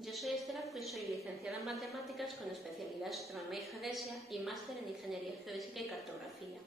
Yo soy Estela, pues soy licenciada en Matemáticas con especialidad Astronomía y Geodesia y máster en Ingeniería Geodésica y Cartografía.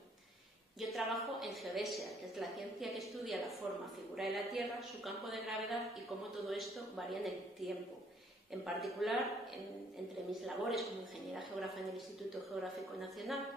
Yo trabajo en geodesia, que es la ciencia que estudia la forma, figura de la Tierra, su campo de gravedad y cómo todo esto varía en el tiempo. En particular, entre mis labores como ingeniera geógrafa en el Instituto Geográfico Nacional,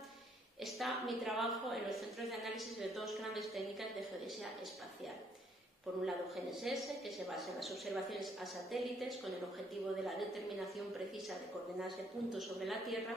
está mi trabajo en los centros de dos grandes técnicas de geodesia espacial. Por un lado, GNSS, que se basa en las observaciones a satélites con el objetivo de la determinación precisa de coordenadas de puntos sobre la Tierra,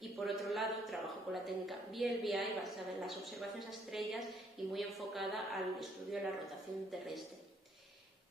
y por otro lado, trabajo con la técnica VLBI basada en las observaciones a estrellas y muy enfocada al estudio de la rotación terrestre.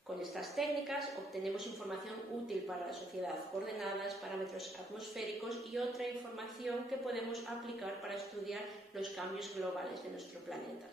Con estas técnicas obtenemos información útil para la sociedad, coordenadas, parámetros atmosféricos y otra información que podemos aplicar para estudiar los cambios globales de nuestro planeta.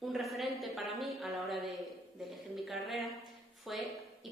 Un referente para mí a la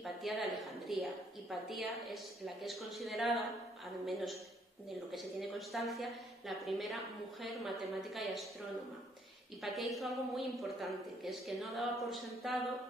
Hipatía de Alejandría. Hipatía es la que es considerada, al menos en lo que se tiene constancia, la primera mujer matemática y astrónoma. Hipatía hizo algo muy importante, que es que no daba por sentado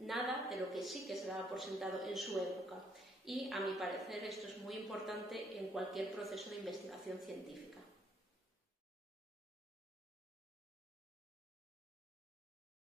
nada de lo que sí que se daba por sentado en su época. Y, a mi parecer, esto es muy importante en cualquier proceso de investigación científica.